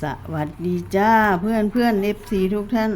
สวัสดีจ้าเพื่อนเพื่อนเอฟซีทุกท่าน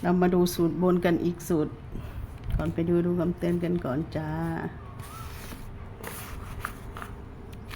เรามาดูสูตรบนกันอีกสูตร ก่อนไปดูดูคำเตือนกันก่อนจ้า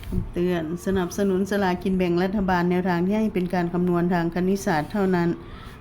คำเตือนสนับสนุนสลากินแบ่งรัฐบาลแนวทางที่ให้เป็นการคำนวณทางคณิตศาสตร์เท่านั้น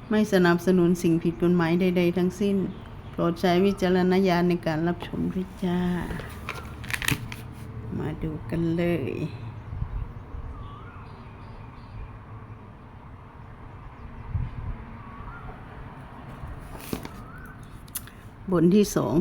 ไม่สนับสนุนสิ่งผิดกฎหมายใด ๆ ทั้งสิ้น โปรดใช้วิจารณญาณในการรับชมด้วยจ้า มาดูกันเลย บนที่สอง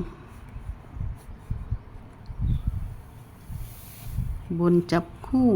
บนจับคู่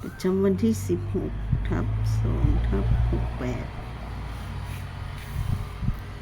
ประจำวันที่สิบหกทับสองทับหกแปด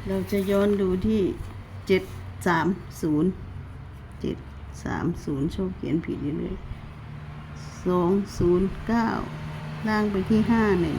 เราจะย้อนดูที่เจ็ดสามศูนย์เจ็ดสามศูนย์โชคเขียนผิดอยู่เลยสองศูนย์เก้าล่างไปที่ห้าหนึ่ง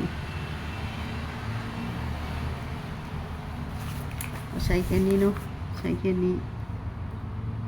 เราใช้แค่นี้เนาะใช้แค่นี้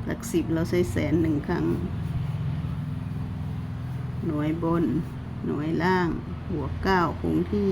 หลักสิบเราใช้แสนหนึ่งครั้ง หน่วยบน หน่วยล่าง หัวเก้าคงที่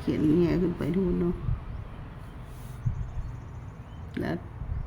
เขียนเงี้ยขึ้นไปทุนเนาะแล้ว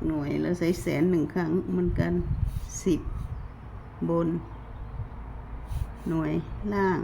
หน่วยเราใช้แสนหนึ่งครั้งเหมือนกันสิบบน หน่วยล่าง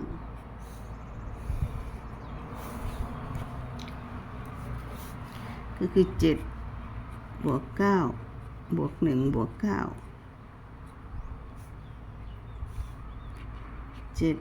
ก็คือเจ็ดบวกเก้าบวกหนึ่งบวกเก้าเจ็ด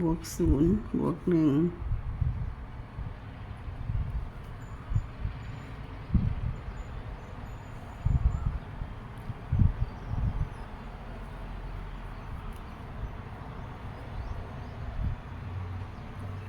บวกศูนย์บวกหนึ่ง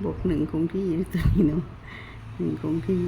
บวกหนึ่งคงที่ตัวนี้เนาะหนึ่งคงที่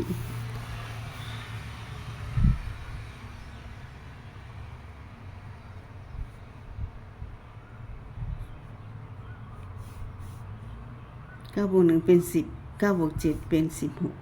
บวกหนึ่งเป็นสิบเก้าบวกเจ็ดเป็นสิบหก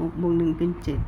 หกบวกหนึ่งเป็นเจ็ด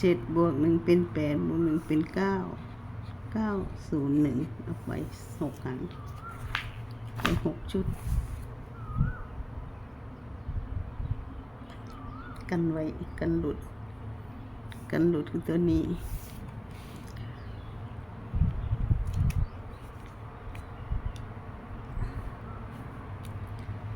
เจ็ดบวกหนึ่งเป็นแปดบวกหนึ่งเป็นเก้าเก้าศูนย์หนึ่งเอาไว้หกครั้งไปหกชุด กันไว้ กันหลุด กันหลุดคือตัวนี้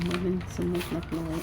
เอามาเป็นสมุดหลักร้อย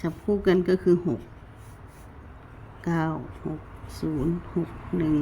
จับคู่กันก็คือหกเก้าหกศูนย์หกหนึ่ง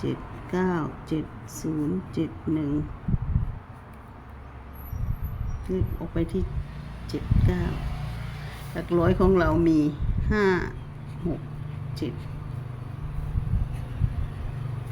เจ็ดเก้าเจ็ดศูนย์เจ็ดหนึ่งเลขออกไปที่เจ็ดเก้าหลักร้อยของเรามีห้า จ็ด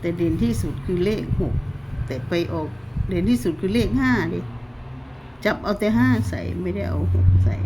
แต่เด่นที่สุดคือเลขหกแต่ไปออกเด่นที่สุดคือเลขห้าดิ จับเอาแต่ห้าใส่ไม่ได้เอาหกใส่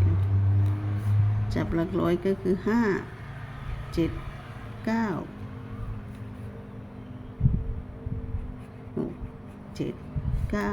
จับหลักร้อยก็คือห้าเจ็ดเก้าหกเจ็ดเก้า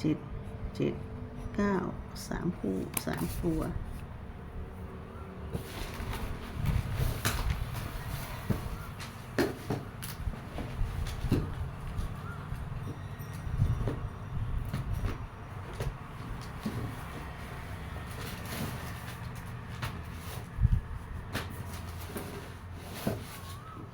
เจ็ดเจ็ดเก้าสามคู่สามตัว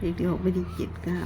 เลขที่หกไม่ได้เจ็ดเก้า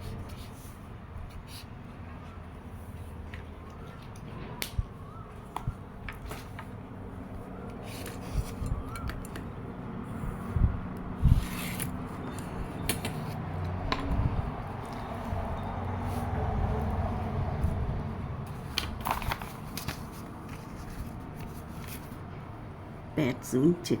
แปดศูนย์เจ็ด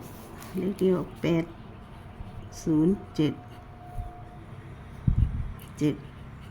เลขที่หกแปดศูนย์เจ็ด จ็ดเจ็ด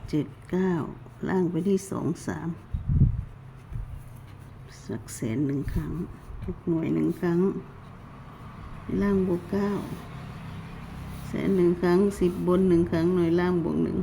เจ็ดเก้าล่างไปที่สองสามสักแสนหนึ่งครั้งทุกหน่วยหนึ่งครั้ง ล่างบวกเก้าแสนหนึ่งครั้งสิบบนหนึ่งครั้งหน่วยล่างบวกหนึ่ง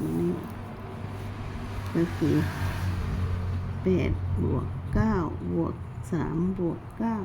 นี่ก็คือแปดบวกเก้าบวกสามบวกเก้า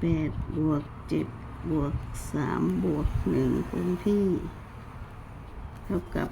แปดบวก เจ็ดบวกสามบวกหนึ่งคงที่ เท่ากับ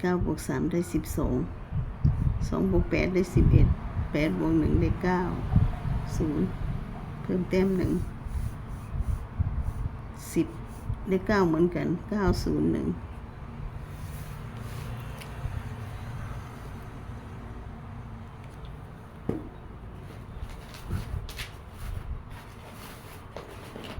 เก้าบวกสามได้สิบสองสองบวกแปดได้สิบเอ็ดแปดบวกหนึ่งได้เก้าศูนย์เพิ่มแต้มหนึ่งสิบได้เก้าเหมือนกันเก้าศูนย์หนึ่ง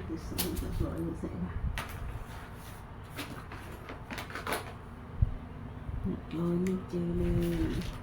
นี่คือสองกับร้อยใส่มาหลักร้อยไม่เจอเลย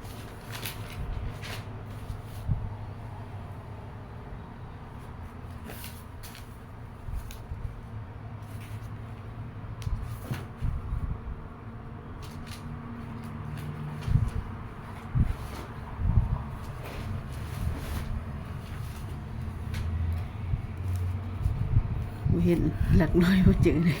เห็นหลักร้อยว่าเจอเลย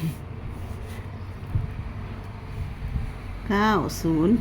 เก้าศูนย์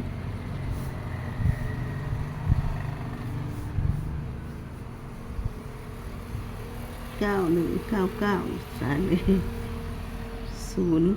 เก้าหนึ่งเก้าเก้าสามเลยศูนย์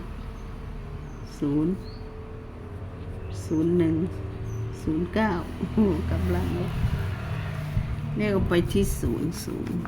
ศูนย์ศูนย์หนึ่งศูนย์เก้าโอ้โหกำลังเลยเนี่ยก็ไปที่ศูนย์ศูนย์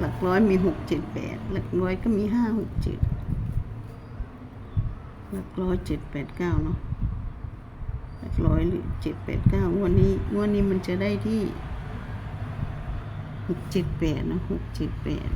หลักร้อยมีหกเจ็ดแปดหลักร้อยก็มีห้าหกเจ็ดหลักร้อยเจ็ดแปดเก้าเนาะหลักร้อยหรือเจ็ดแปดเก้างวดนี้งวดนี้มันจะได้ที่หกเจ็ดแปดนะหกเจ็ดแปด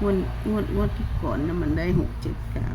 งวดงวดงวดที่ก่อนนะมันได้หกเจ็ดเก้า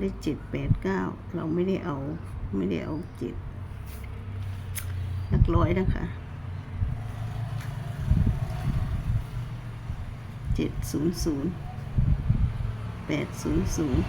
ได้เจ็ดแปดเก้าเราไม่ได้เอาไม่ได้เอาเจ็ดหลักร้อยนะคะ เจ็ดศูนย์ศูนย์แปดศูนย์ศูนย์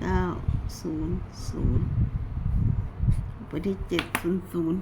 เก้าศูนย์ศูนย์ไปที่เจ็ดศูนย์ศูนย์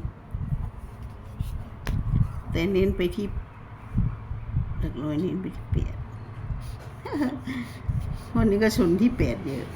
แต่เน้นไปที่หลักร้อยเน้นไปที่แปดวันนี้ก็ชนที่แปดเยอะ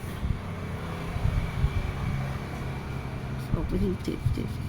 ออกไปที่เจ็ดเจ็ด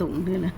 ตรงด้วยนะ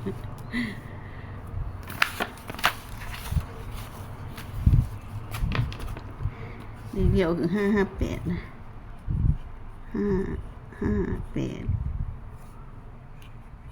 เลขเดียวคือห้าห้าแปดนะห้าห้าแปด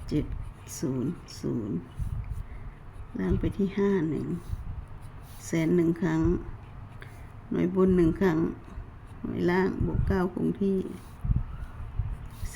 เจ็ดศูนย์ศูนย์ล่างไปที่ห้าหนึ่งแสนหนึ่งครั้ง หน่วยบนหนึ่งครั้ง หน่วยล่างบวกเก้าคงที่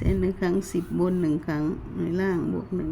สนหนึ่งครั้งสิบบนหนึ่งครั้งหน่วยล่างบวกหนึ่ง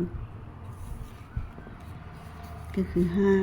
ก็คือห้า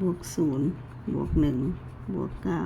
บวกศูนย์บวกหนึ่งบวกเก้า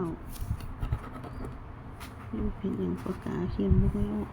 ลูกเป็นยังปากกาเขียนไม่ค่อยออก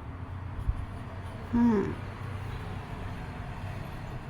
ห้า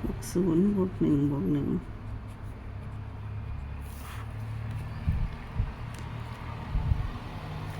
บวกศูนย์บวกหนึ่งบวกหนึ่ง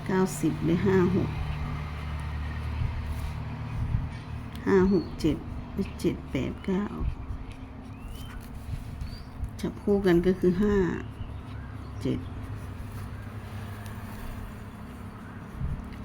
เก้าสิบเลยห้าหกห้าหกเจ็ดไปเจ็ดแปดเก้าจับคู่กันก็คือห้าเจ็ด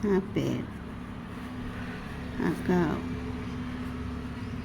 ห้าแปดห้าเก้า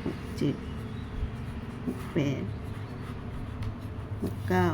หกเจ็ดหกแปดหหกเก้า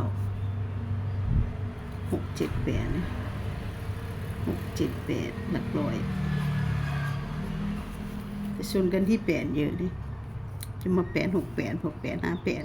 หกเจ็ดแปดนะ หกเจ็ดแปดหลักร้อยจะชนกันที่แปดเยอะเลยจะมาแปดหกแปดหกแปดห้าแปด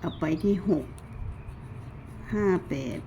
เอาไปที่หกห้าแปด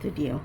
ตัวเดียว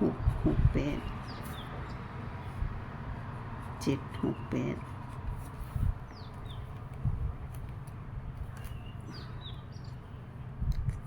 หกหกแปดเจ็ดหกแปด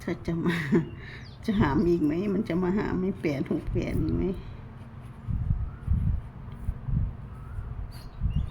ถ้าจะมา จะหามอีกไหม มันจะมาหาไม่แปดหกแปดอีกไหม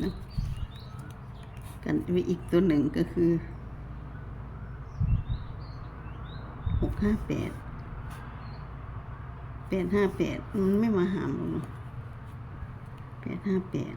นะกันไว้อีกตัวหนึ่งก็คือหกห้าแปดแปดห้าแปดมันไม่มาหามหรอกเนอะแปดห้าแปด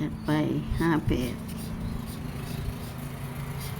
จัดไปห้าแปด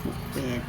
หกแปด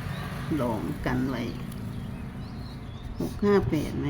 ลองกันไว้หกห้าแปดไหม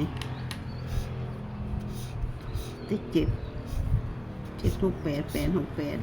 ได้เจ็ดเจ็ดหกแปดแปดหกแปด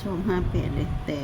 ชอบห้าแปดเลยแต่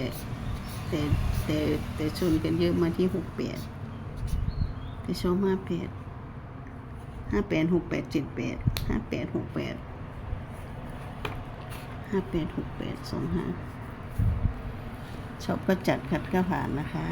แต่แต่แต่ชนกันเยอะมาที่หกแปดแต่ชอบห้าแปดห้าแปดหกแปดเจ็ดแปดห้าแปดหกแปด ห้าแปดหกแปดสองห้าชอบก็จัดขัดก็ผ่านนะคะ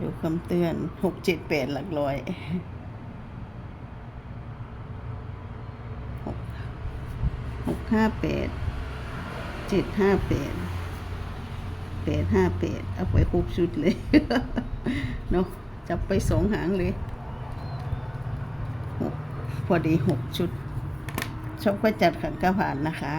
ดูคำเตือนหกเจ็ดแปดหลักร้อยหกหกห้าแปดเจ็ดห้าแปดแปดห้าแปดเอาไปครบชุดเลยเนาะจับไปสองหางเลยหกพอดีหกชุด ชอบก็จัดขัดก็ผ่านนะคะ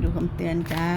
ดูคำเตือนจ้า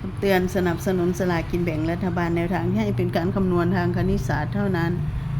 คำเตือนสนับสนุนสลากกินแบ่งรัฐบาลแนวทางที่ให้เป็นการคำนวณทางคณิตศาสตร์เท่านั้น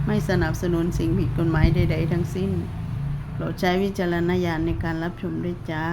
ไม่สนับสนุนสิ่งผิดกฎหมายใด ๆ ทั้งสิ้นโปรดใช้วิจารณญาณในการรับชมด้วยจ้า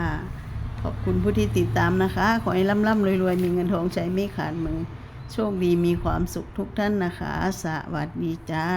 ขอบคุณผู้ที่ติดตามนะคะ ขอให้ร่ำๆรวยๆ มีเงินทองใช้ไม่ขาดมือ โชคดีมีความสุขทุกท่านนะคะ สวัสดีจ้า